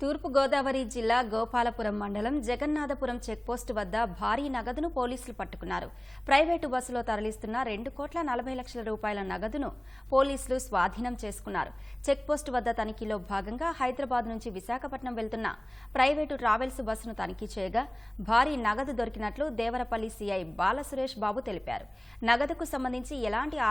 తూర్పుగోదావరి జిల్లా గోపాలపురం మండలం జగన్నాథపురం చెక్పోస్టు వద్ద భారీ నగదును పోలీసులు పట్టుకున్నారు. ప్రైవేటు బస్సులో తరలిస్తున్న రెండు కోట్ల నలభై లక్షల రూపాయల నగదును పోలీసులు స్వాధీనం చేసుకున్నారు. చెక్పోస్టు వద్ద తనిఖీలో భాగంగా హైదరాబాద్ నుంచి విశాఖపట్నం వెళ్తున్న ప్రైవేటు ట్రావెల్స్ బస్సును తనిఖీ చేయగా భారీ నగదు దొరికినట్లు దేవరపల్లి సీఐ బాలసురేష్ బాబు తెలిపారు. నగదుకు సంబంధించి ఎలాంటి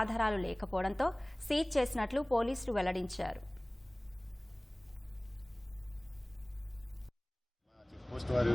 ఆధారాలు లేకపోవడంతో సీజ్ చేసినట్లు పోలీసులు వెల్లడించారు. పోస్ట్ వారు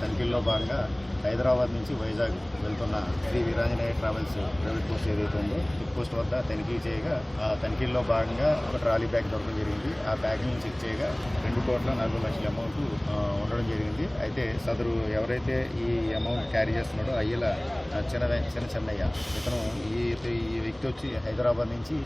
తనిఖీల్లో భాగంగా హైదరాబాద్ నుంచి వైజాగ్ వెళ్తున్న Sri Veeranjaneya travels private post ఏదైతే ఉందో చెక్ పోస్ట్ వద్ద తనిఖీ చేయగా ఆ తనిఖీల్లో భాగంగా ఒక ట్రాలీ బ్యాగ్ దొరకడం జరిగింది. ఆ బ్యాగ్ని చెక్ చేయగా రెండు కోట్ల నలభై లక్షల అమౌంట్ ఉండడం జరిగింది. అయితే సదరు ఎవరైతే ఈ అమౌంట్ క్యారీ చేస్తున్నాడో అయ్యల చిన్న చిన్న చెన్నయ్య ఇతను ఈ ఈ వ్యక్తి వచ్చి హైదరాబాద్ నుంచి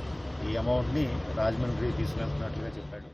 ఈ అమౌంట్ని రాజమండ్రి తీసుకెళ్తున్నట్లుగా చెప్పాడు.